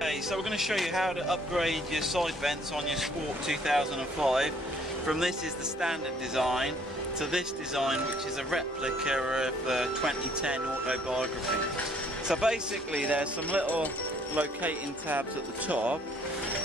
Okay, so we're going to show you how to upgrade your side vents on your Sport 2005 from this is the standard design to this design which is a replica of the 2010 autobiography. So basically there's some little locating tabs at the top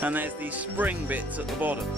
and there's these spring bits at the bottom.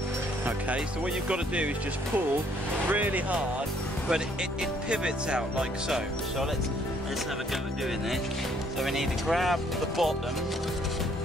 Okay, so what you've got to do is just pull really hard but it, it, it pivots out like so. So let's let's have a go at doing this. So we need to grab the bottom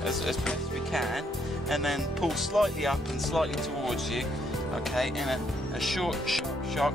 as, as best we can and then pull slightly up and slightly towards you okay in a, a short sharp shock.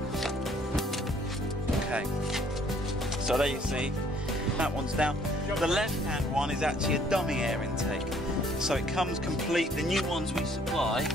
Okay. So there you see that one's down. The left hand one is actually a dummy air intake. So it comes complete the new ones we supply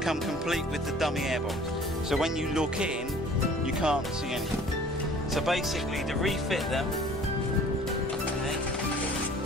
come complete with the dummy air box. So when you look in you can't see anything. So basically to refit them okay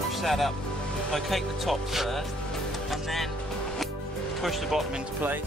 push that up locate the top first and then push the bottom into place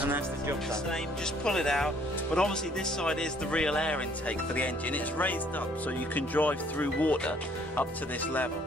and that's the job done. Same, just pull it out. But obviously this side is the real air intake for the engine. It's raised up so you can drive through water up to this level.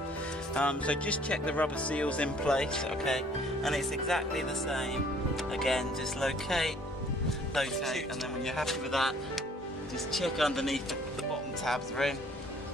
Um, so just check the rubber seals in place okay? And it's exactly the same. Again just locate locate and then when you're happy with that just check underneath the, the bottom tabs are in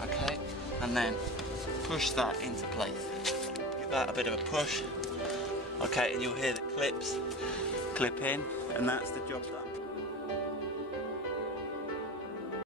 okay? And then push that into place give that a bit of a push. Okay and you'll hear the clips clip in and that's the job done